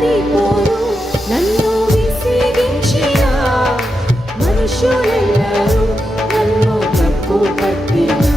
ఒంటరిపోరు నన్ను విసిగించిన మనుషులెల్లరూ నన్ను తప్పు పట్టినా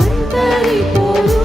ఒంటరిపోరు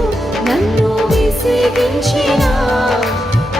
నన్ను విసిగించిన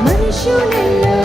మనుషులెల్లరూ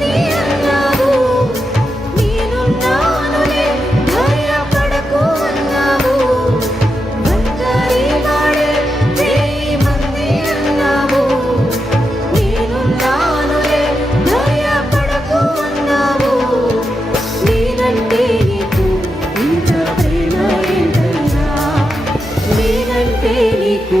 నీకు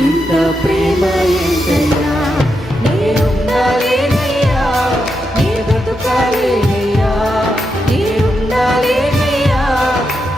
ఇంత ప్రేమ ఏంటయ్యా నేనుండాలేనయ్యా నీ బ్రతుకాలేనయ్యా. నేనుండాలేనయ్యా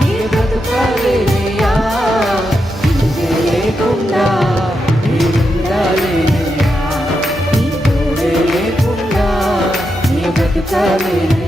నీ బ్రతుకాలేనయ్యా. లేకుండా నేనుండాలేనయ్యా. నీ లేకుండా నీ బ్రతుకాలేనయ్యా.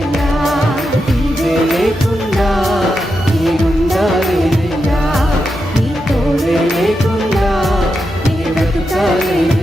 Jerusalém.